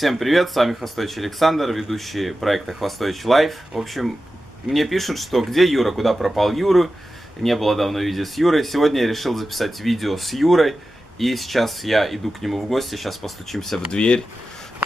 Всем привет, с вами Хвостович Александр, ведущий проекта Хвостович Life. В общем, мне пишут, что где Юра, куда пропал Юра, не было давно видео с Юрой. Сегодня я решил записать видео с Юрой, и сейчас я иду к нему в гости, сейчас постучимся в дверь,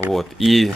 вот, и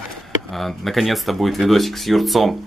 э, наконец-то будет видосик с Юрцом.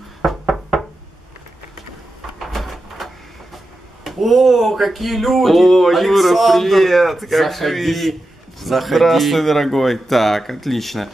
О, какие люди! О, Юра, Александр! привет! Как Заходи, жизнь? заходи. Здравствуй, дорогой. Так, отлично.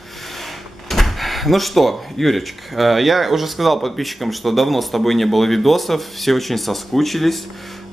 Ну что, Юричек, э, я уже сказал подписчикам, что давно с тобой не было видосов, все очень соскучились,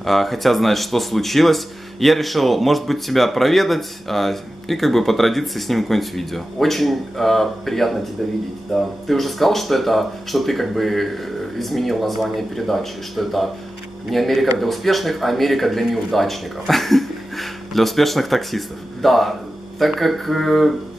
э, хотят знать, что случилось. Я решил, может быть, тебя проведать э, и как бы по традиции снимем какое-нибудь видео. Очень э, приятно тебя видеть, да. Ты уже сказал, что это, что ты как бы изменил название передачи, что это не Америка для успешных, а Америка для неудачников. Для успешных таксистов. Да, так как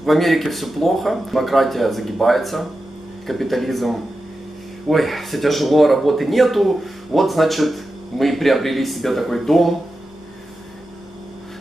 в Америке все плохо, демократия загибается, капитализм, ой, все тяжело, работы нету, вот значит мы приобрели себе такой дом,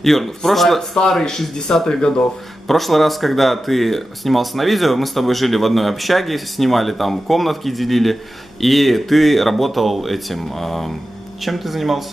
Юр, в прошлый, ста- старый 60-х годов. в прошлый раз, когда ты снимался на видео, мы с тобой жили в одной общаге, снимали там комнатки, делили, и ты работал этим... эм, чем ты занимался?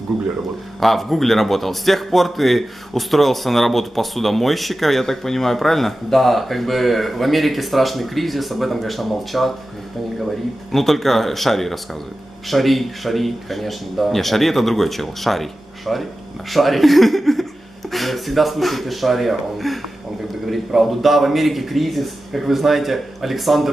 В Гугле работаю. А, в Гугле работал. С тех пор ты устроился на работу посудомойщика, я так понимаю, правильно? Да, как бы в Америке страшный кризис, об этом, конечно, молчат, никто не говорит. Ну, только Шари рассказывает. Шари, Шари, конечно, да. Не, Шари это другой чел, Шари. Шари? Шари. Вы Всегда слушайте Шария, он, он как бы говорит правду. Да, в Америке кризис, как вы знаете, Александр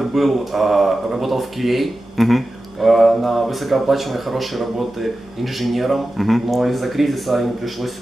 был, а, работал в QA, Мгм. А, на высокооплачиваемой хорошей работы инженером, Мгм. но из-за кризиса ему пришлось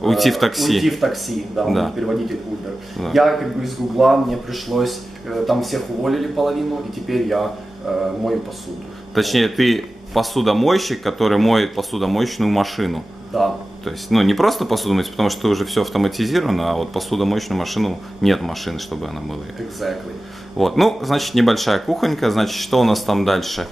э, Уйти в такси. Уйти в такси, да, он Да. переводитель Uber. Да. Я как бы из Гугла, мне пришлось, э, там всех уволили половину, и теперь я э, мою посуду. Точнее, ты посудомойщик, который моет посудомоечную машину. Да, То есть, ну, не просто посуду мыть, потому что уже все автоматизировано, а вот посудомоечную машину нет машины, чтобы она мыла ее. exactly. Вот, ну, значит, небольшая кухонька, значит, что у нас там дальше?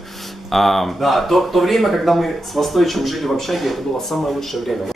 А, Да, то, то время, когда мы с Восточем жили в общаге, это было самое лучшее время.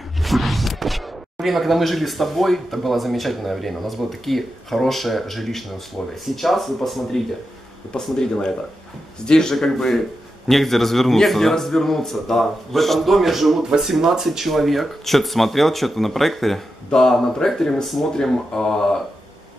Время, когда мы жили с тобой, это было замечательное время. У нас были такие хорошие жилищные условия. Сейчас вы посмотрите, вы посмотрите на это. Здесь же как бы негде развернуться, негде да? развернуться, да. В этом доме живут 18 человек. Что ты смотрел, что-то на проекторе? Да, на проекторе мы смотрим а,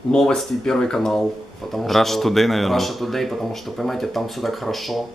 новости, Первый канал. Потому Russia что, Today, наверное. Russia Today, потому что, понимаете, там все так хорошо.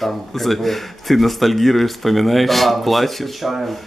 Там За- бы... Ты ностальгируешь, вспоминаешь, Да, плачешь.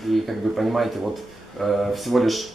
и как бы понимаете, вот э, всего лишь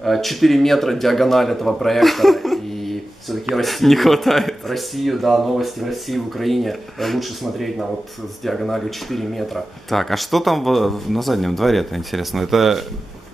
э, 4 метра диагональ этого проекта, и все-таки Россию, Не хватает. Россию, да, новости в России, в Украине э, лучше смотреть на вот с диагональю 4 метра. Так, а что там в- на заднем дворе-то интересно? Это,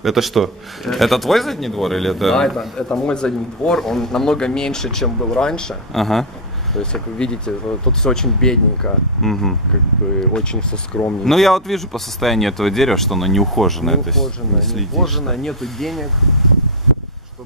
это что? Это твой задний двор или это? Да, это, это мой задний двор, он намного меньше, чем был раньше. Ага. То есть, как вы видите, э, тут все очень бедненько, Мгм. как бы очень все скромненько. Ну я вот вижу по состоянию этого дерева, что оно неухоженное. Неухоженное, не следишь. неухоженное, нету денег,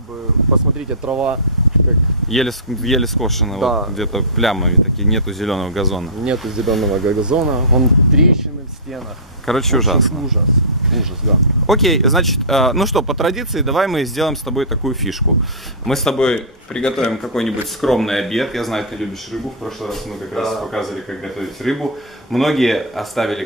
чтобы, посмотрите, трава, как Еле, еле скошено, Да. вот где-то плямами такие, нету зеленого газона. Нету зеленого газона, он трещины в стенах. Короче, ужасно. Ужас. Ужас, да. Окей, значит, э, ну что, по традиции, давай мы сделаем с тобой такую фишку. Мы с тобой приготовим какой-нибудь скромный обед. Я знаю, ты любишь рыбу. В прошлый раз мы как раз Да. показывали, как готовить рыбу. Многие оставили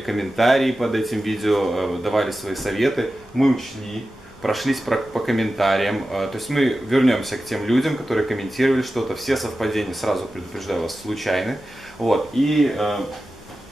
комментарии под этим видео, э, давали свои советы. Мы учли, прошлись про- по комментариям. Э, То есть мы вернемся к тем людям, которые комментировали что-то. Все совпадения, сразу предупреждаю вас, случайны. Вот, и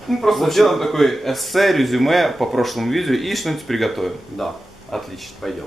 ну, просто общем- сделаем такой эссе, резюме по прошлому видео и что-нибудь приготовим. Да, Отлично. пойдем.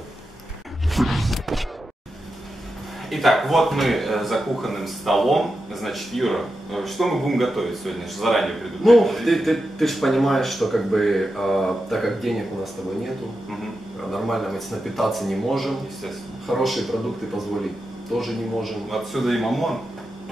Итак, вот мы э, за кухонным столом. Значит, Юра, э, что мы будем готовить сегодня? Ж Заранее предупредил. Ну, ты, ты, ты же понимаешь, что как бы, э, так как денег у нас с тобой нету, э, нормально мы напитаться не можем, Естественно. хорошие продукты позволить тоже не можем. Отсюда и мамон.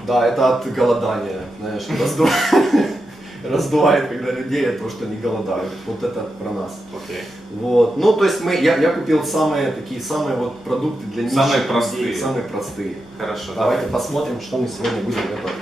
Да, это от голодания, знаешь, раздувает, раздувает, когда людей от того, что они голодают. Вот это про нас. Окей. Вот. Ну, то есть мы, я, я купил самые такие, самые вот продукты для нищих Самые людей, простые. самые простые. Хорошо. Давайте посмотрим, что мы сегодня будем готовить.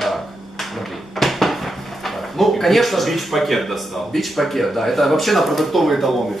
Так, смотри. Так, Ну, конечно же, Бич-пакет достал. бич-пакет, да, это вообще на продуктовые талоны.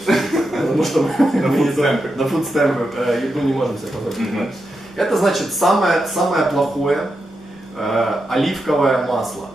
Потому что мы На фудстемпы. э, еду не можем себе позволить. Это значит самое, самое плохое э, оливковое масло.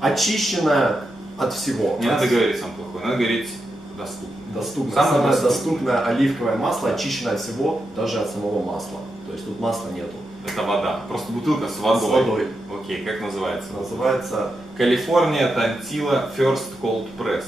Очищенное от всего. Не От- надо говорить сам плохой, надо говорить доступно. Доступное. Самое Самое, доступное. доступное оливковое масло, очищенное от всего, даже от самого масла. То есть тут масла нету. Это вода. Просто бутылка с водой. С водой. Окей, как называется? Называется Калифорния Тантила First Cold Press.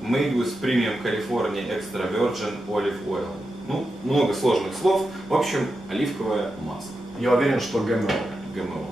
With Premium California Extra Virgin Olive Oil. Ну, много сложных слов. В общем, оливковое масло. Я уверен, что ГМО. ГМО.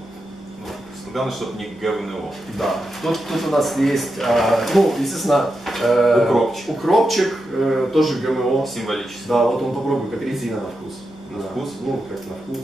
Главное, чтобы не ГМО. Да. Тут, тут у нас есть, а, ну, естественно, э, Укропчик. укропчик, э, тоже ГМО. Символически. Да, вот он попробуй, как резина на вкус. На Да. вкус? Ну, как на вкус.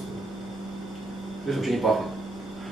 Здесь вообще не пахнет.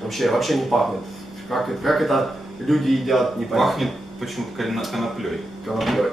Вообще, вообще не пахнет. Как, это- как это люди едят, не понятно. Пахнет почему-то коно- коноплей. Коноплей.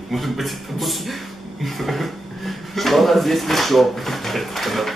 Может быть, это Что у нас здесь еще?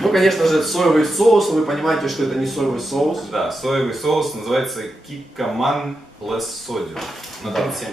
Ну, конечно же, соевый соус. Вы понимаете, что это не соевый соус. Да, соевый соус называется Kikkoman Less Sodium на 37%.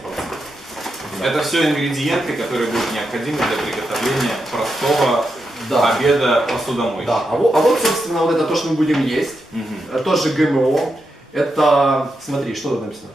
Это все ингредиенты, которые будут необходимы для приготовления простого Да. обеда посудомойки. Да, а вот, а вот, собственно, вот это то, что мы будем есть. Мгм. Это тоже ГМО. Это, смотри, что тут написано?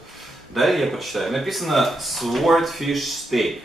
Далее я прочитаю. Написано Swordfish Steak.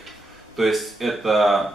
То есть это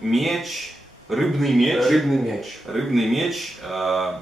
меч, рыбный меч, Рыбный меч. рыбный меч, э,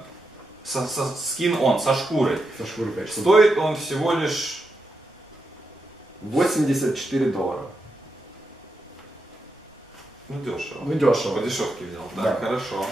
со, со- скин он, со шкурой. Со шкурой, конечно. Стоит он всего лишь 84 доллара. Ну, дешево. Ну, дешево. По дешевке взял. Да, Да. хорошо.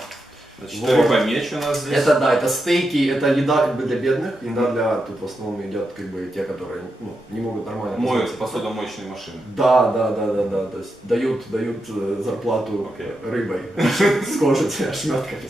Значит, Вот. меч у нас здесь. Это да, это стейки, это еда как бы для бедных, еда для, тут в основном едят как бы те, которые ну, не могут нормально Моют посудомоечные машины. Да, да, да, да, да, то есть дают, дают э, зарплату Окей. рыбой с кожи, ошметками.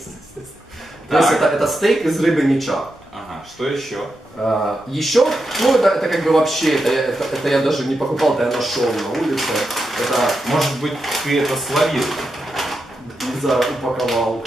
То есть это, это стейк из рыбы меча. Ага, что еще? А, еще, ну это, это как бы вообще, это, это, это я даже не покупал, это я нашел на улице. Это Может быть, ты это словил? Лиза упаковал,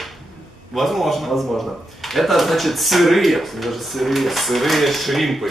Возможно. возможно. Это значит сырые, даже сырые. Сырые шримпы.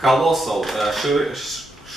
Колоссал. э,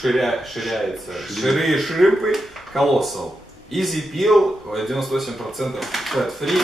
ширя- ширяется. Ширые шримпы. Колоссал. Easy peel. э, 98% fat free.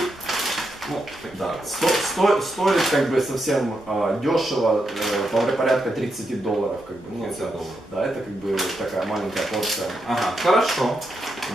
Ну, Да, сто- сто- стоит как бы совсем а, дешево, э, по- порядка 30 долларов, как бы. ну, 30 это- долларов. Да, это как бы такая маленькая порция. Ага, хорошо.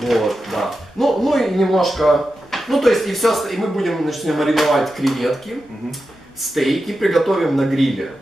Вот, да. Ну, ну и немножко, ну то есть и все, и мы будем начнем мариновать креветки, Мгм. стейки приготовим на гриле.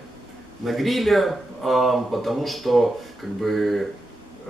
На гриле, а, потому что как бы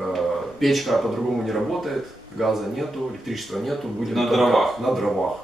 э, печка по-другому не работает, газа нету, электричества нету, будем На дровах. На дровах.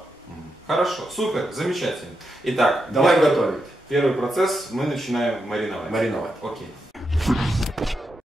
Хорошо, супер, замечательно. Итак, Давай первый- готовить, Первый процесс мы начинаем мариновать. мариновать. Окей.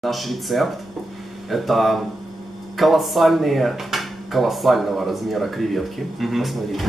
Наш рецепт это колоссальные, колоссального размера креветки. Мгм. Посмотрите.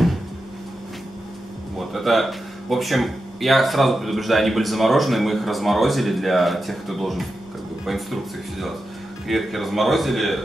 Вот, это, в общем, я сразу предупреждаю, они были заморожены, мы их разморозили для тех, кто должен как бы по инструкции все делать. Креветки разморозили,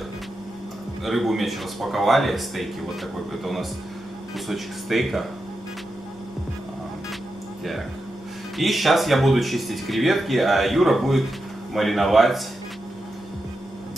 рыбу меч распаковали, стейки, вот такой, это у нас кусочек стейка. А, Так. И сейчас я буду чистить креветки, а Юра будет мариновать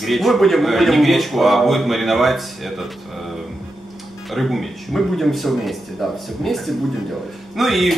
гречку. Мы будем- мы Э, будем, не гречку, а э, будет мариновать этот э, рыбу меч. Мы будем все вместе, да, все вместе будем делать. Ну и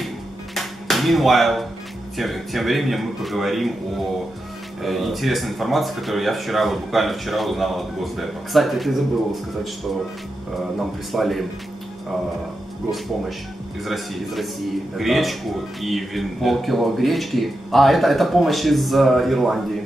meanwhile, тем, тем временем мы поговорим о э, интересной информации, которую я вчера, вот буквально вчера узнал от Госдепа. Кстати, ты забыл сказать, что э, нам прислали э, госпомощь Из России. из России. Это Гречку и вин... Полкило гречки. А, это, это помощь из э, Ирландии.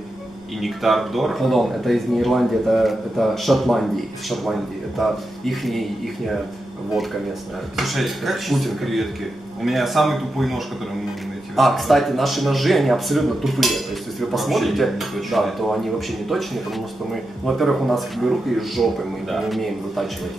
И нектар Дор. Пардон, это из не Ирландии, это, это Шотландии. Из Шотландии. Это ихний, ихняя водка местная. Слушай, как чистят креветки? У меня самый тупой нож, который мы можем найти. А, кстати, наши ножи, они абсолютно тупые. То есть, если вы посмотрите, да, то они вообще не точные, потому что мы, ну, во-первых, у нас как бы руки из жопы, мы Да. не умеем затачивать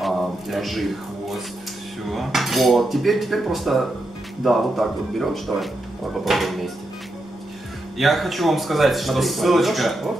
а, ножи. Хвост, все. Вот, теперь, теперь просто, да, вот так вот берешь, давай, давай попробуем вместе. Я хочу вам сказать, что Смотри, ссылочка... берешь, оп,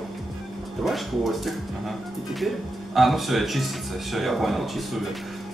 Открываешь хвостик, Ага. и теперь А, ну все, чистится, все, я Да, понял, чистится. супер.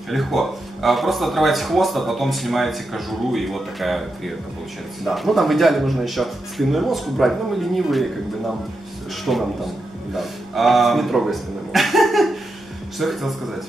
Легко. А, просто отрываете хвост, а потом снимаете кожуру, и вот такая креветка получается. Да, ну там в идеале нужно еще спинной мозг убрать, но мы ленивые, как бы нам, что нам там, да. А, Не трогай спинной мозг. Что я хотел сказать?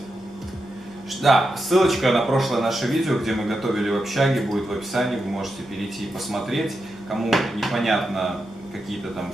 Да, ссылочка на прошлое наше видео, где мы готовили в общаге, будет в описании, вы можете перейти и посмотреть. Кому непонятно какие-то там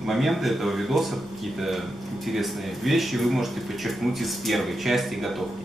моменты этого видоса, какие-то интересные вещи, вы можете подчеркнуть из первой части готовки.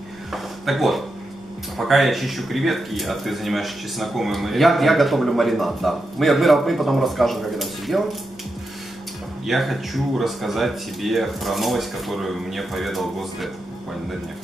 Так вот, пока я чищу креветки, а ты занимаешься чесноком и маринадом. Я, я готовлю маринад, да. Мы, мы, мы потом расскажем, как это все делать. Я хочу рассказать тебе про новость, которую мне поведал Госдеп буквально на днях.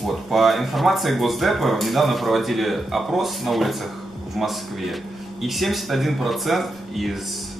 Вот, по информации Госдепа, недавно проводили опрос на улицах в Москве, и 71% из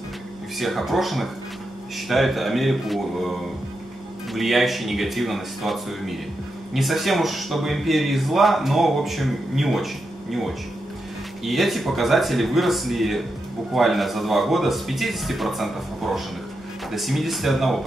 всех опрошенных считают Америку э, влияющей негативно на ситуацию в мире. Не совсем уж, чтобы империи зла, но, в общем, не очень, не очень. И эти показатели выросли буквально за два года с 50% опрошенных до 71%.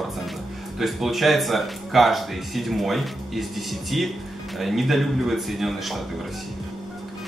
То есть, получается, каждый седьмой из десяти э, недолюбливает Соединенные Штаты в России.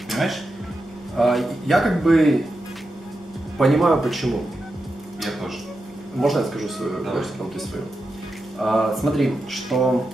Понимаешь? А, Я как бы понимаю, почему. Я тоже. Можно я скажу свою Давай. версию, потом ты свою? А, смотри, что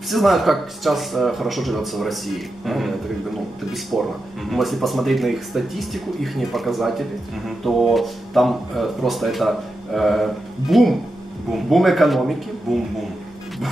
все знают, как сейчас э, хорошо живется в России. Мгм. Это как бы, ну, это бесспорно. Мгм. Но если посмотреть на их статистику, их показатели, Мгм. то там э, просто это э, бум, Бум. бум экономики, Бум-бум.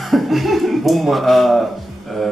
бум э,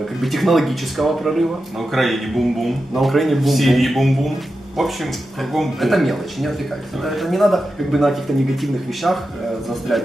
как бы технологического прорыва. На Украине бум-бум. На Украине В бум. Сирии бум-бум. В общем, кругом бум. Это мелочь, не отвлекайся. Это, это не надо как бы на каких-то негативных вещах э, заострять.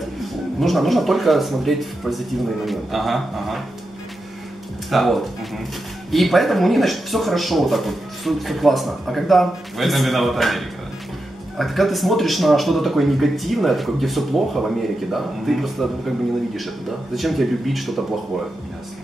Нужно, нужно только смотреть в позитивные моменты. Ага, ага. Так. Вот. Мгм. И поэтому у них, значит, все хорошо вот так вот, все, классно. А когда, В этом виновата Америка. да? а когда ты смотришь на что-то такое негативное, такое, где все плохо в Америке, да, Мгм. ты просто ну, как бы ненавидишь это, да? Зачем тебе любить что-то плохое? Ясно.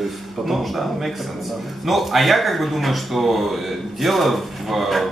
То есть Ну, потому что... да, make sense. да. Ну, а я как бы думаю, что э, дело в э,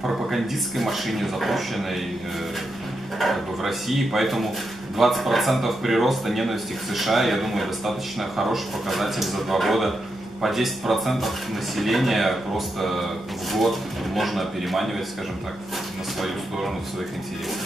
пропагандистской машине, запущенной э, как бы в России, поэтому 20% прироста ненависти к США, я думаю, достаточно хороший показатель за два года. По 10% населения просто в год можно переманивать, скажем так, на свою сторону в своих интересах.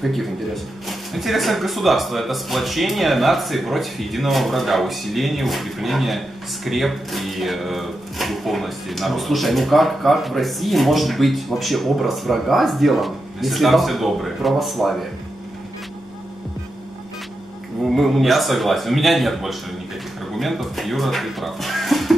Каких интересов? В интересах государства это сплочение нации против единого врага, усиление, укрепление скреп и э, духовности Ну, народа. слушай, ну как, как в России может быть вообще образ врага сделан, Если там все добрые. православие? Ну, Мы, мы- Я согласен. У меня нет больше никаких аргументов. Юра, ты прав.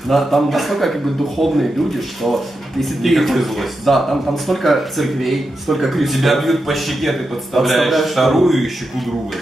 Да, там настолько как бы духовные люди, что если ты... Никакой злости. Да, там, там столько церквей, столько крестов. Тебя бьют по щеке, ты подставляешь Подставляешь вторую щеку друга.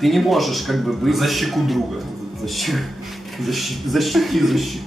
Ты не можешь как бы да. быть... За щеку друга. Защи... Защи... Защити, защити.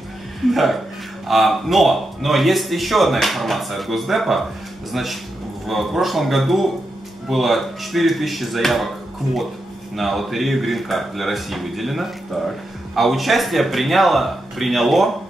Так. А, но, но есть еще одна информация от Госдепа. Значит, в прошлом году было 4000 заявок квот на лотерею Green Card для России выделено. Так. А участие приняло, приняло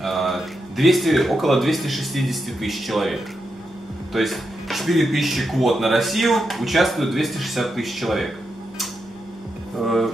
э, 200, около 260 тысяч человек. То есть 4 тысячи квот на Россию, участвуют 260 тысяч человек. Э,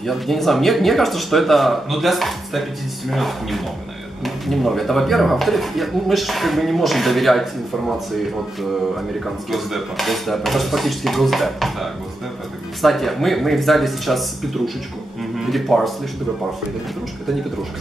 Я, я не знаю, мне, мне кажется, что это Ну для 150 миллионов немного, наверное. Немного. Это во-первых. А во-вторых, ну, мы же как бы не можем доверять информации от э, американских Госдепа. Госдеп. Это же фактически Госдеп. Да, Госдеп это. Кстати, мы, мы взяли сейчас петрушечку. Мгм. Или парсли. Что такое парсли? Это петрушка? Это не петрушка.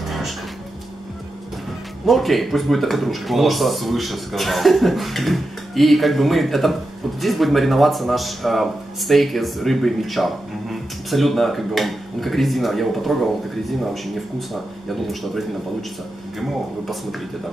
Ну окей, пусть будет петрушка. Потому Голос что свыше сказал. И как бы мы, это, вот здесь будет мариноваться наш э, стейк из рыбы меча. Мгм. Абсолютно, как бы он, он как резина, я его потрогал, он как резина, очень невкусно. Я думаю, что отвратительно получится. ГМО. Вы посмотрите, да.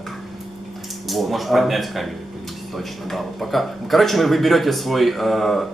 Вот. Можешь А, поднять камеру. Точно, да. Вот пока. Короче, вы берете свой э,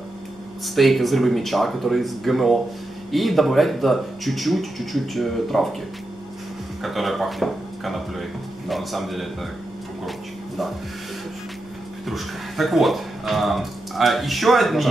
стейк из рыбы меча, который из ГМО, и добавляете туда чуть-чуть, чуть-чуть э, травки. Которая пахнет коноплей. Да. Но на самом деле это укропчик. Да. Петрушка. Так вот, а, а еще одни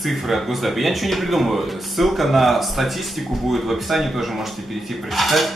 цифры от Госдепа. Я ничего не придумываю. Ссылка на статистику будет в описании, тоже можете перейти прочитать.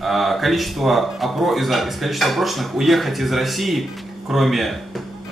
А, Количество опро... из, из количества опрошенных уехать из России, кроме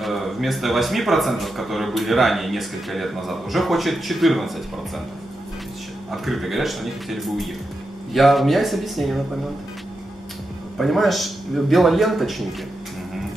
э, вместо 8%, которые были ранее, несколько лет назад, уже хочет 14%. Открыто говорят, что они хотели бы уехать. Я, у меня есть объяснение на этот момент. Понимаешь, белоленточники, Мгм.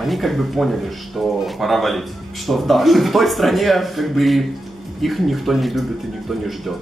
они как бы поняли, что Пора валить. что да, что в той стране как бы их никто не любит и никто не ждет.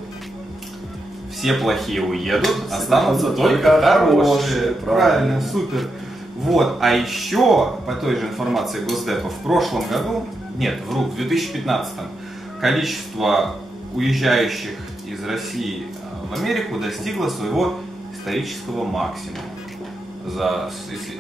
все плохие уедут, останутся только хорошие. Правильно, супер. Вот, а еще, по той же информации Госдепа, в прошлом году, нет, вру, в 2015 количество уезжающих из России э, в Америку достигло своего исторического максимума за,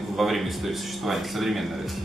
во время истории существования современной России.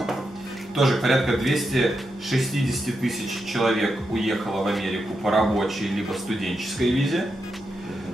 Тоже порядка 260 тысяч человек уехало в Америку по рабочей либо студенческой визе.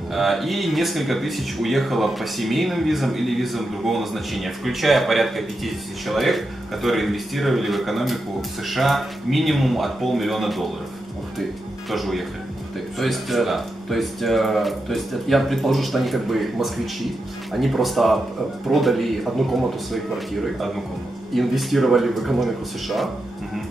Э, И несколько тысяч уехало по семейным визам или визам другого назначения, включая порядка 50 человек, которые инвестировали в экономику США минимум от полмиллиона долларов. Ух ты. Тоже уехали. Ты. То есть, э, Сюда. то есть, э, то есть, э, я предположу, что они как бы москвичи. Они просто э, продали одну комнату своей квартиры, Одну комнату. инвестировали в экономику США Мгм.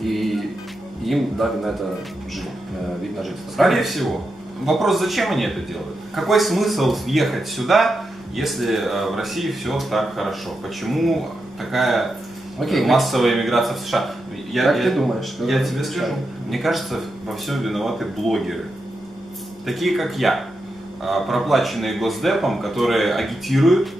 и им дали на это жить, э, вид на жительство. Скорее всего. Вопрос, зачем они это делают? Какой смысл ехать сюда, если э, в России все так хорошо? Почему такая Окей, э, массовая иммиграция в США? Я, Как я- ты думаешь? Я тебе скажу, мне кажется, во всем виноваты блогеры. Такие как я, а, проплаченные Госдепом, которые агитируют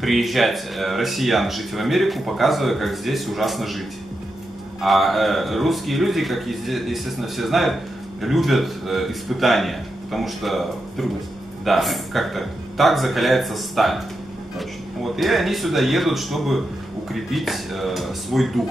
приезжать э, россиян жить в Америку, показывая, как здесь ужасно жить. А э, русские люди, как есте- естественно все знают, любят э, испытания, потому что, Трудность. да, как-то так закаляется сталь. Точно. Вот, и они сюда едут, чтобы укрепить э, свой дух.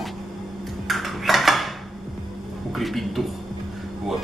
Укрепить дух. Вот.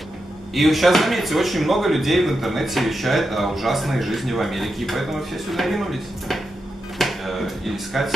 И сейчас, заметьте, очень много людей в интернете вещает о ужасной жизни в Америке, и поэтому все сюда ринулись. Э, и искать.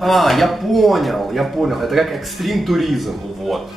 А, я понял, я понял. Это как экстрим туризм. Вот.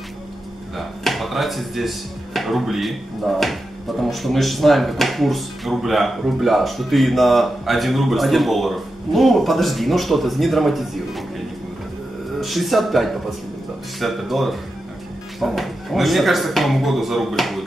Да. Потратить здесь рубли, Да. Потому что мы же знаем, какой курс рубля. рубля, что ты на... Один рубль 100 Один- долларов. Ну, подожди, ну что ты, не драматизируй. Я не буду. Э, 65 по последним данным. 65 долларов? Окей. По-моему. Ну, мне кажется, к Новому году за рубль будет 100 долларов.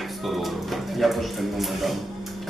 Я тоже так думаю, да.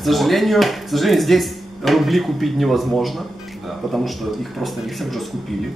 К сожалению, к сожалению, здесь рубли купить невозможно, Да. потому что их просто не все уже скупили.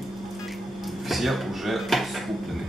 Все уже скуплены.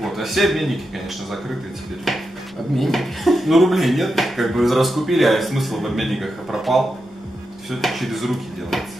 Вот. А все обменники, конечно, закрыты теперь. Обменники. Ну, рублей нет, как бы раскупили, а смысл в обменниках пропал. Все через руки делается.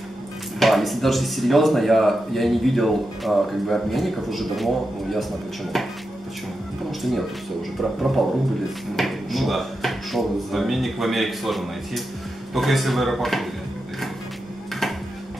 Да, если даже серьезно, я, я не видел а, как бы обменников уже давно, ну ясно почему. Потому что нету, все, уже про- пропал рубль. Ну ушел- да. Ушел из... Обменник в Америке сложно найти. Только если в аэропорту где-нибудь.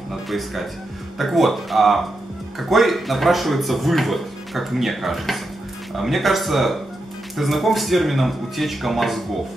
Надо поискать. Так вот, а какой напрашивается вывод, как мне кажется? А, Мне кажется, ты знаком с термином утечка мозгов?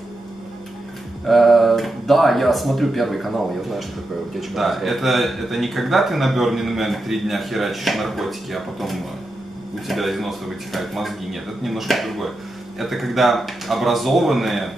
Э, да, я смотрю первый канал, я знаю, что такое утечка. Да, мозгов. это, это не когда ты на Burning Man три дня херачишь наркотики, а потом э, у тебя из носа вытекают мозги. Нет, это немножко другое. Это когда образованные,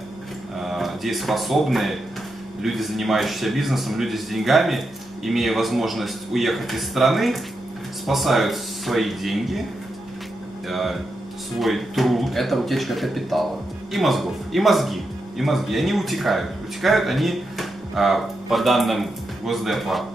э, дееспособные, люди, занимающиеся бизнесом, люди с деньгами, имея возможность уехать из страны, спасают свои деньги, э, свой труд, Это утечка капитала. и мозгов, и мозги, и мозги. Они утекают. Утекают они, а, по данным Госдепа,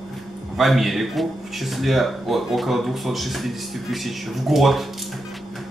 в Америку в числе около 260 тысяч в год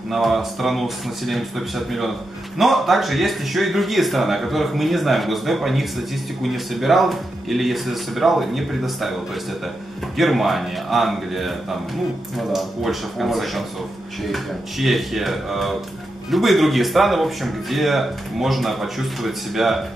на страну с населением 150 миллионов. Но также есть еще и другие страны, о которых мы не знаем. Госдеп о них статистику не собирал или если собирал, не предоставил. То есть это Германия, Англия, там, ну, Ну да. Польша в конце Польша. концов. Чехия. Чехия, э, любые другие страны, в общем, где можно почувствовать себя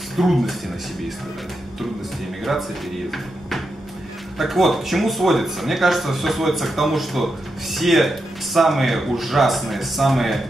с трудности на себе испытать, иммиграции, переезда. Так вот, к чему сводится? Мне кажется, все сводится к тому, что все самые ужасные, самые...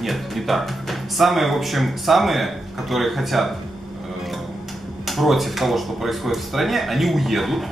Нет, не так. Самые, в общем, самые, которые хотят э, против того, что происходит в стране, они уедут,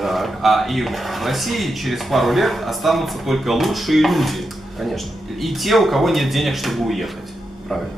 Так, а и в России через пару лет останутся только лучшие люди. конечно, И те, у кого нет денег, чтобы уехать. правильно,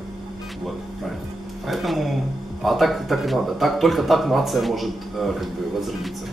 Вот. правильно. Поэтому А так, так и надо. Так, только так нация может э, как бы возродиться.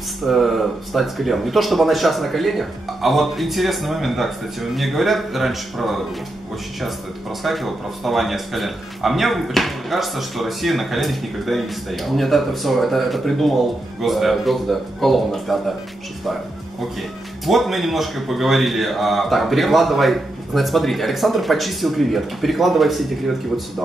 С- э, встать с колен. Не то, чтобы она сейчас на коленях. А а вот интересный момент, да, кстати, мне говорят раньше про, очень часто это проскакивало, про вставание с колен. А мне почему-то кажется, что Россия на коленях никогда и не стояла. Нет, это все, это, это придумал Госдеп. э, Госдеп. Колонна пятая, шестая. Окей. Вот мы немножко поговорили о Так, проблемах. перекладывай. Значит, смотрите, Александр почистил креветки. Перекладывай все эти креветки вот сюда.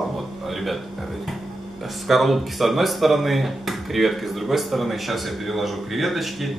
Вот, ребят, скорлупки с одной стороны, креветки с другой стороны. Сейчас я переложу креветочки.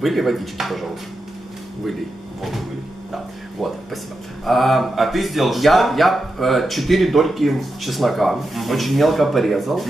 Вылей водички, пожалуйста. Вылей. Воду вылей. Да. Вот, спасибо. А, А ты сделал я, что? я э, 4 дольки чеснока очень мелко порезал,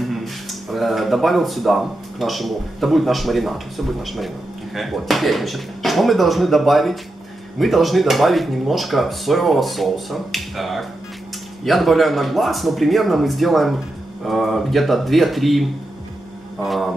э, добавил сюда к нашему, это будет наш маринад, все будет наш маринад. Окей. Вот, теперь, значит, что мы должны добавить? Мы должны добавить немножко соевого соуса. Так. Я добавляю на глаз, но примерно мы сделаем э, где-то 2-3 э,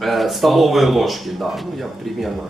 э, столовые ложки. Да, ну я примерно,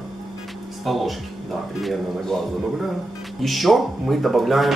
Столожки. да, примерно на глаз добавляю. Еще мы добавляем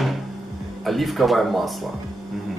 оливковое масло. Мгм.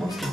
Масло.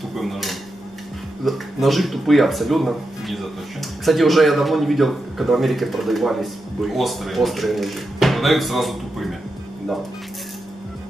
Тупым ножом. Ножи тупые абсолютно. Не заточен. Кстати, уже я давно не видел, когда в Америке продавались бы Острые. острые ножи. Продают сразу тупыми. Да.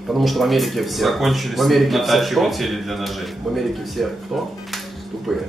Потому что в Америке все... Закончились в Америке все кто? для ножей. В Америке все кто? Тупые.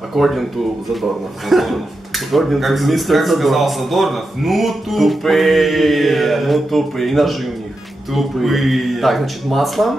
According to Задорнов. Задорнов. According Как, Mr. как сказал Задорнов. Задорнов, ну Тупые. тупые. Ну тупые. И ножи у них. Тупые. Так, значит, масло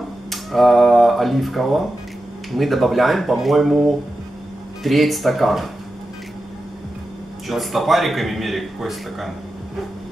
э, оливкового мы добавляем, по-моему, треть стакана. Что с топариками мери, какой стакан?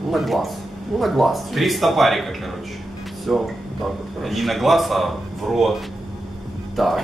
Ну, на глаз. Ну, на глаз. Три стопарика, короче. Все, вот так вот. хорошо. Не на глаз, а в рот. Так.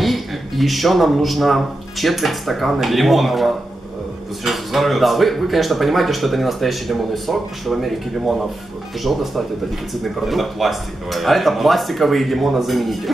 И еще нам нужно четверть стакана Лимонка. лимонного. э, Тут сейчас взорвется. Да, вы, вы, конечно, понимаете, что это не настоящий лимонный сок, потому что в Америке лимонов тяжело достать, это дефицитный продукт. Это пластиковая. а это лимон. пластиковый лимонозаменитель.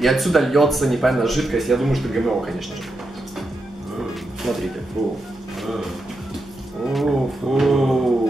И отсюда льется непонятная жидкость. Я думаю, что ГМО, конечно же. Смотрите. Фу. Э, Фу, фу.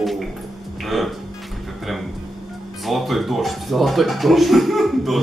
Золотой дождь. Золотой дождь.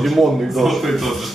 Лимонный дождь. Золотой дождь.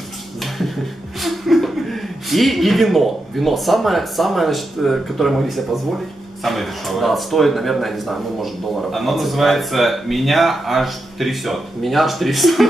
И, и вино. Вино. Самое, самое значит, э, которое могли себе позволить. Самое дешевое. Да, стоит, наверное, не знаю, ну, может, долларов. Оно 20. называется «Меня аж трясет». Меня аж трясет.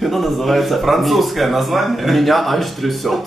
Вино называется Французское название. Меня аж трясет.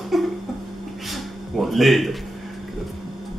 Вот. Лей.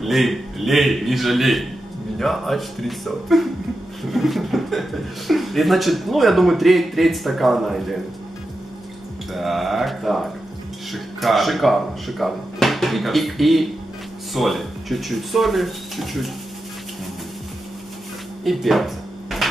Лей, лей, не жалей. Меня аж трясет. И значит, ну я думаю, треть, треть стакана или. Так, Так. шикарно. Шикарно, шикарно. Мне И, и соли. чуть-чуть соли, чуть-чуть. И перца.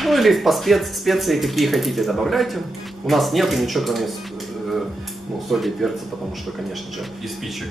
Ну или по спец, специи какие хотите добавляйте. У нас нету ничего кроме э, ну, соли и перца, потому что, конечно же, И спичек.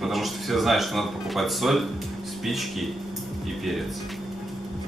Потому что все знают, что надо покупать соль, спички и перец.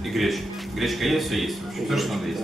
И гречка. Гречка есть, все есть. В общем, все, что надо есть.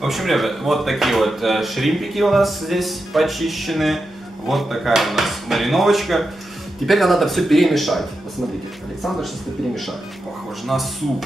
В общем, ребят, вот такие вот э, шримпики у нас здесь почищены. Вот такая у нас мариновочка. Теперь нам надо все перемешать. Посмотрите, Александр сейчас перемешает. Похоже на суп.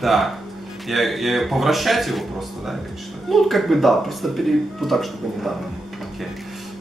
Так. Я, я повращать его просто, да, или что? Ну, как бы да, просто пере... вот так, чтобы не так. Окей.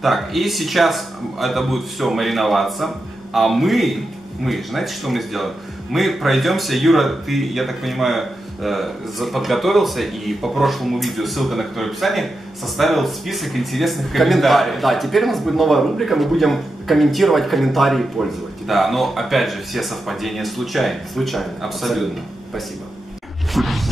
Так, и сейчас это будет все мариноваться, а мы, мы, знаете, что мы сделаем? Мы пройдемся, Юра, ты, я так понимаю, э, подготовился и по прошлому видео, ссылка на которое в описании, составил список интересных комментариев. Да, теперь у нас будет новая рубрика, мы будем комментировать комментарии пользователей. Да, но опять же, все совпадения случайны. Случайно. Абсолютно. Спасибо.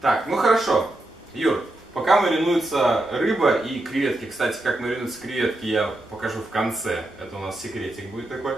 Так, ну хорошо. Юр, пока маринуется рыба и креветки, кстати, как маринуются креветки, я покажу в конце. Это у нас секретик будет такой.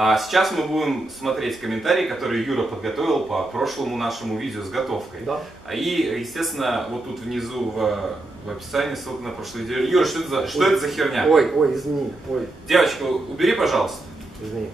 А сейчас мы будем смотреть комментарии, которые Юра подготовил по прошлому нашему видео с готовкой. Да. А И, естественно, вот тут внизу в, в описании ссылка на прошлое видео. Юра, что это за, что это за херня? Ой, ой, извини, ой, Девочка, убери, пожалуйста. извини.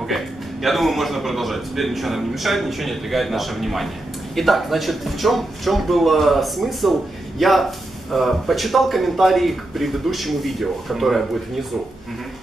Окей. Я думаю, можно продолжать. Теперь ничего нам не мешает, ничего не отвлекает наше внимание. Итак, значит, в чем, в чем был э, смысл? Я э, почитал комментарии к предыдущему видео, которое будет внизу.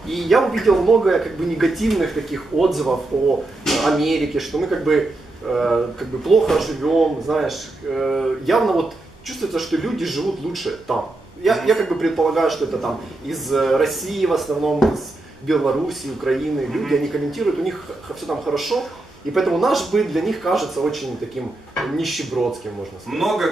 И я увидел много как бы негативных таких отзывов о э, Америке, что мы как бы, э, как бы плохо живем, знаешь. Э, явно вот чувствуется, что люди живут лучше там. Я, я как бы предполагаю, что это там из э, России в основном, из Белоруссии, Украины. Люди, они комментируют, у них все там хорошо. И поэтому наш быт для них кажется очень таким нищебродским, можно сказать. Много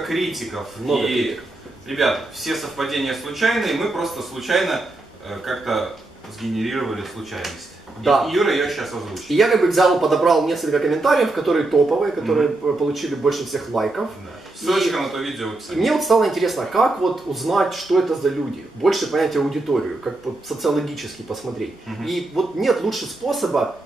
критиков. Много и, критиков. ребят, все совпадения случайные, мы просто случайно э, как-то сгенерировали случайность. Да. И Юра ее сейчас озвучит. И я как бы взял, подобрал несколько комментариев, которые топовые, которые п- получили больше всех лайков. Да. Ссылочка на то видео в И описании. мне вот стало интересно, как вот узнать, что это за люди, больше понять аудиторию, как вот социологически посмотреть. И вот нет лучше способа,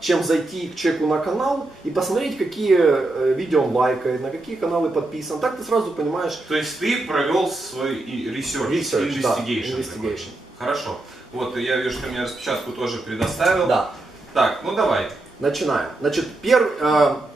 чем зайти к человеку на канал и посмотреть, какие э, видео он лайкает, на какие каналы подписан. Так ты сразу понимаешь, То есть ты провел свой и- research, Research, да, investigation. investigation. такой. Хорошо. Вот я вижу, ты мне распечатку тоже предоставил. да, Так, ну давай. начинаем. Значит, первый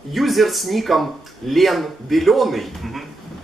юзер с ником Лен Беленый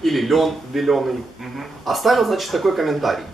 или Лен Беленый Мгм. оставил, значит, такой комментарий.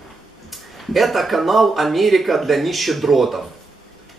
Это канал Америка для нищедротов.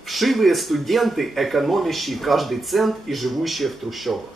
Вшивые студенты, экономящие каждый цент и живущие в трущобах.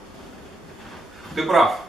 Ты прав.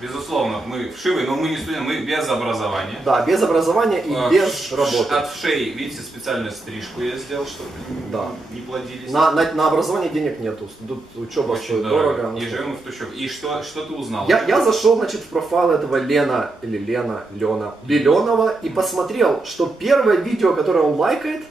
Безусловно, мы вшивы, но мы не студенты, мы без образования. Да, без образования и А, без работы. От вшей, видите, специальную стрижку я сделал, чтобы Да. не плодились. На, на, на образование денег нету. Тут учеба Очень стоит дорого. дорого. ну И что. живем в тущобе. И что, что ты узнал? Я, я зашел, значит, в профайл этого Лена, или Лена, Лена, Беленова и посмотрел, что первое видео, которое он лайкает,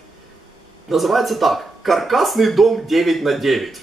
называется так. Каркасный дом 9 на 9.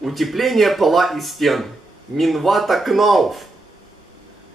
Утепление пола и стен. Минвата Кнауф.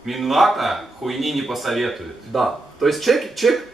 Минвата хуйни не посоветует. Да. То есть человек, человек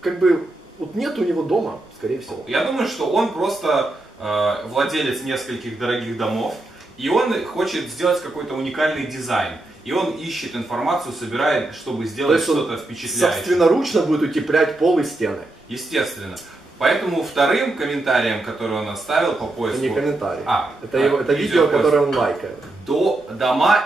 как бы, вот нет у него дома, скорее всего. Я думаю, что он просто э, владелец нескольких дорогих домов, и он хочет сделать какой-то уникальный дизайн. И он ищет информацию, собирает, чтобы То сделать что-то впечатляющее. собственноручно будет утеплять пол и стены. Естественно. Поэтому вторым комментарием, который он оставил по Это поиску, не комментарий. А, это а, его, это видео, видео которое он лайкает. до дома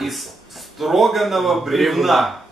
из строганного бревна.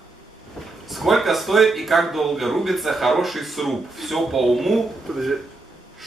Сколько стоит и как долго рубится хороший сруб? Все по уму. Подожди.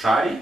Шарий?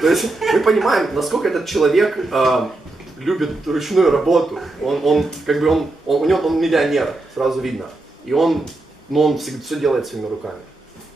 То есть мы понимаем, насколько этот человек э, любит ручную работу. Он, он как бы он, он, у него он миллионер, сразу видно. И он, ну, он все делает своими руками,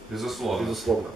Безусловно. безусловно.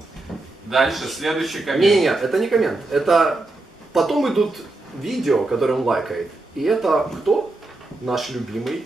Дальше, следующий Не, коммент. не, не, это не коммент. Это потом идут видео, которые он лайкает. И это кто? Наш любимый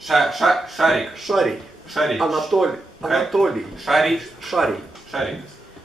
Ша- ша- шарик. Шарий. Шарик. Анатолий. Анатолий. Шарик. Шарий. Шарик.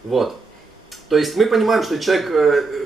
Вот. То есть мы понимаем, что человек, э, э,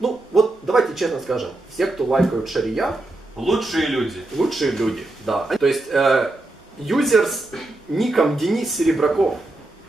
ну вот давайте честно скажем, все, кто лайкают Шария, Лучшие люди. лучшие люди, да. То есть э, юзер с ником Денис Серебряков,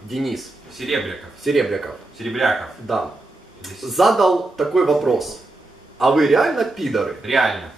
Денис Серебряков. Серебряков, Серебряков. да, Здесь. задал такой вопрос. А вы реально пидоры? Реально.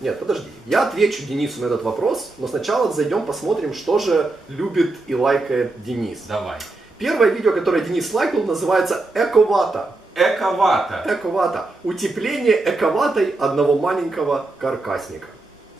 Нет, подожди. Я отвечу Денису на этот вопрос, но сначала зайдем посмотрим, что же любит и лайкает Денис. Давай. Первое видео, которое Денис лайкнул, называется «Эковата». Эковата. Эковата. Утепление эковатой одного маленького каркасника.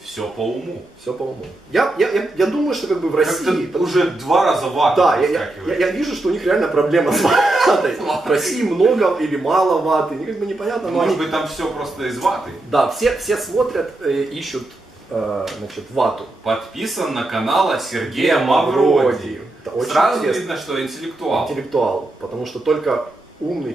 Все по уму. Все по уму. Я, я, я, я думаю, что как бы в России... Как-то уже два раза вата Да, я, я, я- вижу, что у них реально проблема с ватой. В России много или мало ваты, не как бы непонятно, но Может они... быть там все просто из ваты. Да, все, все смотрят, э, ищут э, значит, вату. Подписан на канал Сергея Мавроди. Это очень Сразу интересно. видно, что интеллектуал Интеллектуал, потому что только умный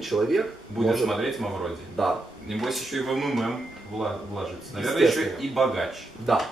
человек будет может... смотреть Мавроди. Да, Небось еще и в МММ вложится. Наверное, еще и богач. да.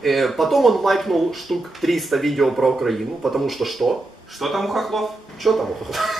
Э, потом он лайкнул штук 300 видео про Украину, потому что что? Что там у хохлов? Что там?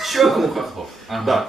Что там у хохлов? Ага. Да.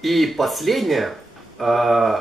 И последнее, э,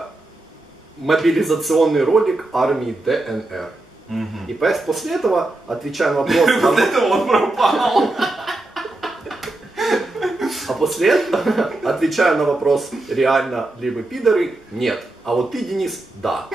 мобилизационный ролик армии ДНР. Мгм. И пос- после этого, отвечая на вопрос, Вот это он пропал. а отвечая на вопрос, реально ли вы пидоры, нет. А вот ты, Денис, да.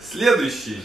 Следующий.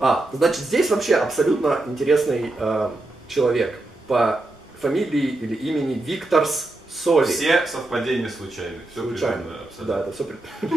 А, значит, здесь вообще абсолютно интересный э, человек по фамилии или имени Викторс Соли. Все совпадения случайны. Все Случайно. придумано Да, это все.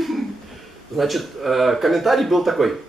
Значит, э, комментарий был такой.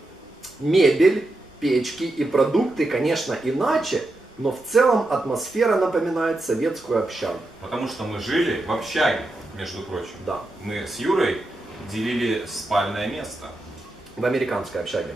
Мебель, печки и продукты, конечно, иначе, но в целом атмосфера напоминает советскую общагу. Потому что мы жили в общаге, между прочим. Да, Мы с Юрой делили спальное место. в американской общаге.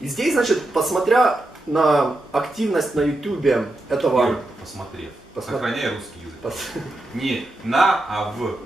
И здесь, значит, посмотря на активность на ютубе этого... Юр, посмотрев. Посмо- Сохраняй русский язык. пос- Не на, а в.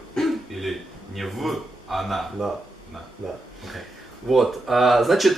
Или не в, а на. Да, На. да. Окей. Вот, а, значит,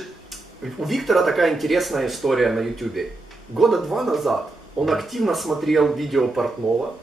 у Виктора такая интересная история на ютубе. Года два назад он активно смотрел видео Портнова,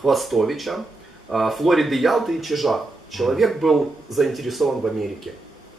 Хвостовича, а, Флориды Ялты и Чижа. Человек был заинтересован в Америке.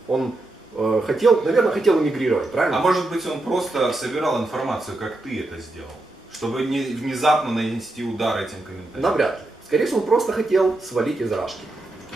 Он э, хотел, наверное, хотел эмигрировать, правильно? А может быть он просто собирал информацию, как ты это сделал? Чтобы не внезапно нанести удар этим комментариям? Навряд ли. Скорее всего, он просто хотел свалить из Рашки.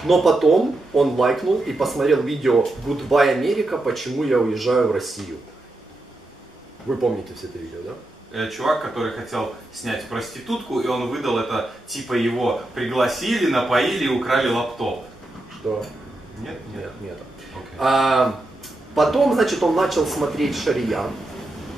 Но потом он лайкнул и посмотрел видео «Goodbye, Америка. Почему я уезжаю в Россию». Вы помните все это видео, да? Э, чувак, который хотел снять проститутку, и он выдал это, типа его пригласили, напоили и украли лаптоп. Что? Нет? Нет, нет. Окей. А, потом, значит, он начал смотреть Шария.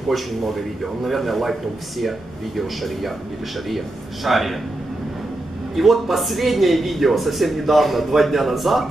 Очень много видео. Он, наверное, лайкнул все видео Шария или Шария. Шария. И вот последнее видео, совсем недавно, два дня назад,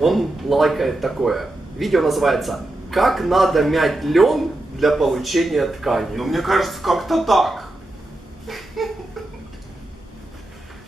он лайкает такое. Видео называется «Как надо мять лен для получения ткани». Ну, мне кажется, как-то так.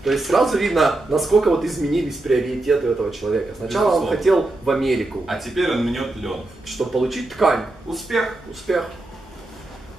То есть сразу видно, насколько вот изменились приоритеты этого человека. Сначала он Безусловно. хотел в Америку, А теперь он мнет лен. чтобы получить ткань. Успех. Успех.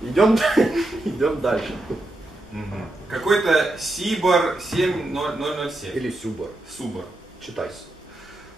Идем, идем дальше. Мгм. Какой-то Сибор 7007. Или Сюбар. Субор. Читай.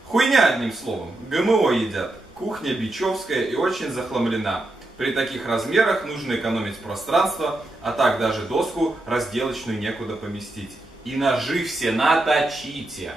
Хуйня, одним словом. ГМО едят. Кухня бичевская и очень захламлена. При таких размерах нужно экономить пространство, а так даже доску разделочную некуда поместить. И ножи все наточите.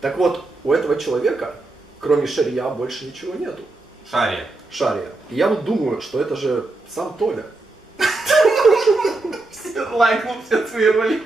Так вот, у этого человека, кроме шария, больше ничего нету. Шария. Шария. И я вот думаю, что это же сам Толя. Лайкнул все твои.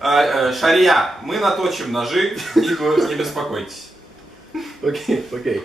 А, э, Шария, мы наточим ножи, не беспокойтесь. Окей, окей.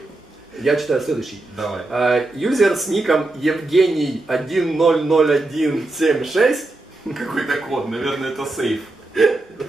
Я читаю следующий. Давай. А, Юзер с ником Евгений 100176 Какой-то код, наверное, это сейф.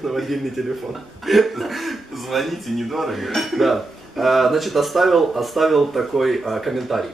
на мобильный телефон. Звоните недорого. Да. А, Значит, оставил, оставил такой а, комментарий.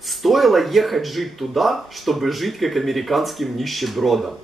Стоило ехать жить туда, чтобы жить как американским нищебродом.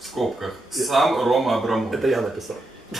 В скобках. Сам Рома Абрамович. Это я написал.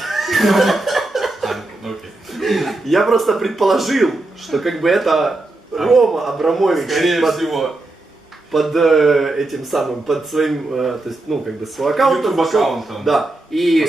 А. Я просто предположил, что как бы это Рома Абрамович Скорее под, всего, под, э, этим самым, под своим, э, то есть, ну, как бы свой аккаунт. YouTube аккаунтом. Да. И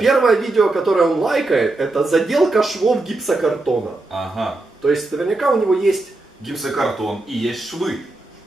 первое видео, которое он лайкает, это заделка швов гипсокартона. Ага. То есть наверняка у него есть, Гипсокартон и есть швы.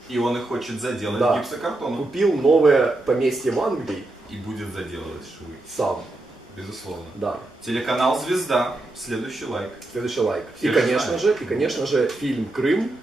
И он их хочет заделать Да. гипсокартоном. купил новое поместье в Англии И будет заделывать швы. сам. Безусловно. Да. Телеканал «Звезда». Следующий лайк. Следующий лайк. И, Все же конечно знают. же, и, конечно же, фильм «Крым».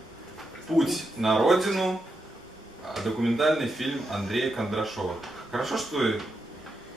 Путь на родину. а, Документальный фильм Андрея Кондрашова. Хорошо, что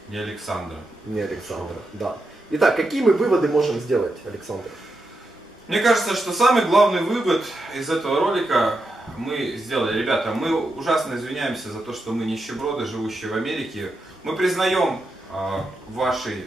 не Александра. Не Александра. Да. Итак, какие мы выводы можем сделать, Александр? Мне кажется, что самый главный вывод из этого ролика мы сделали. Ребята, мы ужасно извиняемся за то, что мы нищеброды, живущие в Америке. Мы признаем ваши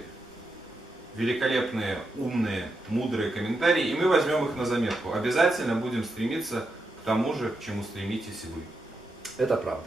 великолепные, умные, мудрые комментарии, и мы возьмем их на заметку. Обязательно будем стремиться к тому же, к чему стремитесь вы. Это правда.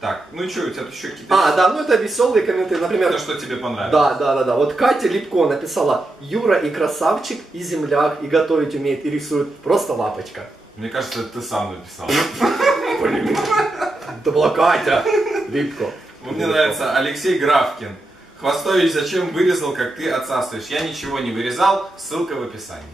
Так, ну и что, у тебя тут еще какие-то... А, да, ну это веселые комменты, например, Это что тебе понравилось? Да, да, да, да. Вот Катя Липко написала, Юра и красавчик, и земляк, и готовить умеет, и рисует. Просто лапочка. Мне кажется, это ты сам написал. Это была Катя Липко. Ну, Мне нравится Алексей Графкин. Хвостович, зачем вырезал, как ты отсасываешь? Я ничего не вырезал, ссылка в описании.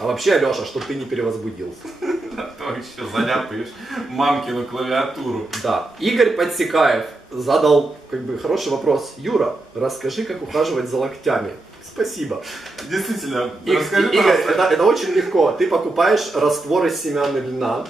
А вообще, Алеша, чтоб ты не перевозбудился. А то еще заляпаешь мамкину клавиатуру. Да. Игорь Подсекаев задал как бы хороший вопрос. Юра, расскажи, как ухаживать за локтями. Спасибо. Действительно, И- расскажи, Игорь, пожалуйста. это, это очень легко. Ты покупаешь раствор из семян льна,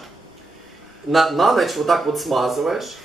на, на ночь вот так вот смазываешь,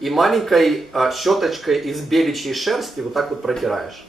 и маленькой а, щеточкой из беличьей шерсти вот так вот протираешь.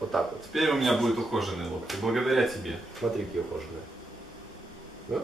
Вот так вот. Теперь у меня будет ухоженный локти, благодаря тебе. Смотри, какие ухоженные. Да?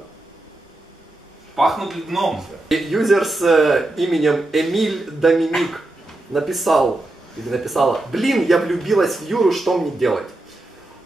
Пахнут дном. И Юзер с э, именем Эмиль Доминик написал, или написала, блин, я влюбилась в Юру, что мне делать?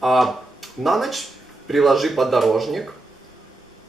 А, на ночь приложи подорожник,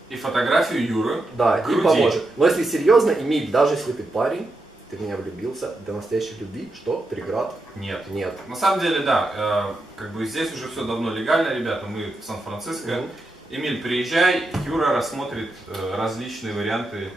И фотографию Юры. да, и поможет. Но если серьезно, Эмиль, даже если ты парень, ты в меня влюбился, до настоящей любви, что, преград? Нет. Нет. На самом деле, да, э, как бы здесь уже все давно легально, ребята, мы в Сан-Франциско. Мгм. Эмиль, приезжай, Юра рассмотрит э, различные варианты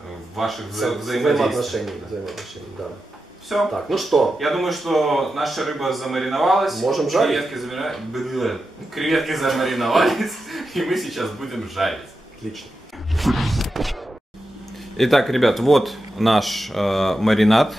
э, ваших вза- Вза- взаимодействий. Взаимоотношений, Да. взаимоотношений, да. Все. Так, ну что, Я думаю, что наша рыба замариновалась. Можем жарить? Креветки, замарина- Бля. Креветки замариновались, и мы сейчас будем жарить. отлично. Итак, ребят, вот наш э, маринад.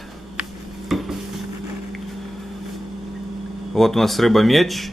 Вот у нас рыба-меч.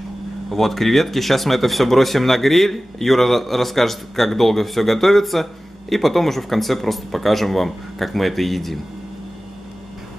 Вот креветки. Сейчас мы это все бросим на гриль. Юра ра- расскажет, как долго все готовится. И потом уже в конце просто покажем вам, как мы это едим.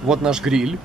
Вот наш гриль.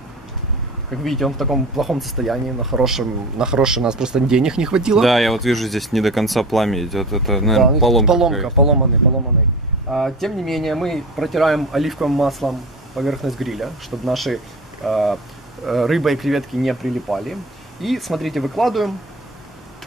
Как видите, он в таком плохом состоянии, на хорошем, на хороший у нас просто денег не хватило. Да, я вот вижу, здесь не до конца пламя идет. Это, Да, наверное, ну, поломка. поломка, какая-то. поломанный, поломанный. А, тем не менее, мы протираем оливковым маслом поверхность гриля, чтобы наши а, э, рыба и креветки не прилипали. И, смотрите, выкладываем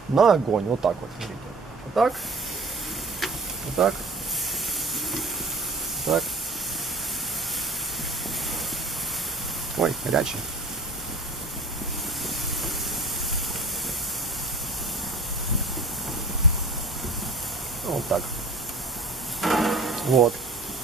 на огонь. Вот так вот, смотрите. Вот так. Вот так. Вот так. Ой, горячий. Вот так. Вот.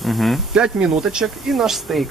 Мгм. Пять минуточек и наш стейк.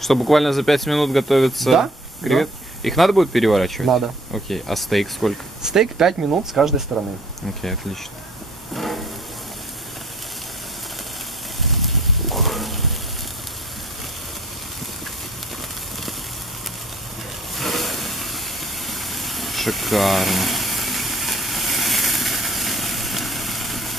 Что, буквально за 5 минут готовится Да, креветки? Их надо будет переворачивать? Надо. Окей, а стейк сколько? Стейк 5 минут с каждой стороны. Окей, отлично. Шикарно.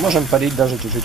Можем парить даже чуть-чуть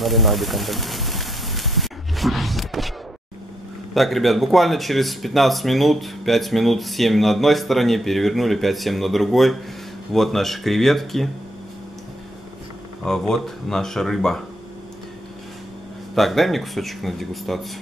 маринадиком. Так, ребят, буквально через 15 минут, 5 минут 7 на одной стороне, перевернули 5-7 на другой. Вот наши креветки. А вот наша рыба. Так, дай мне кусочек на дегустацию.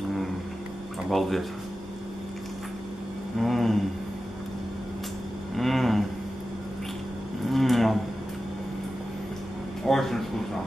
М, Обалдеть. М. М. М. Очень вкусно.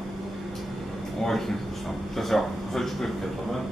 Очень вкусно. Сейчас я кусочек рыбки оторву.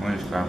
Мышка.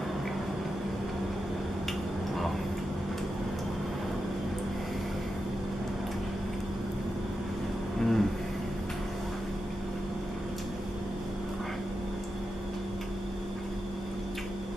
М.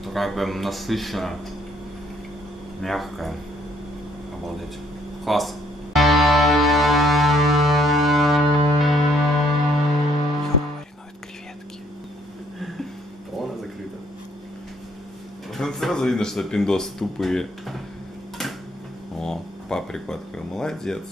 Такая прям насыщенная, мягкая. Обалдеть. Класс. Что пиндосы тупые. О, паприку открыл. Молодец.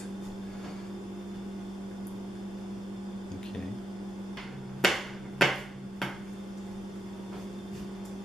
Окей.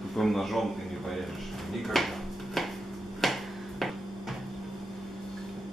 Тупым ножом ты не порежешь. Никогда.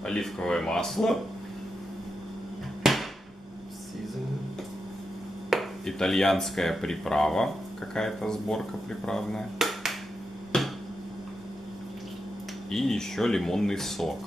Оливковое масло. Итальянская приправа. Какая-то сборка приправная. И еще лимонный сок.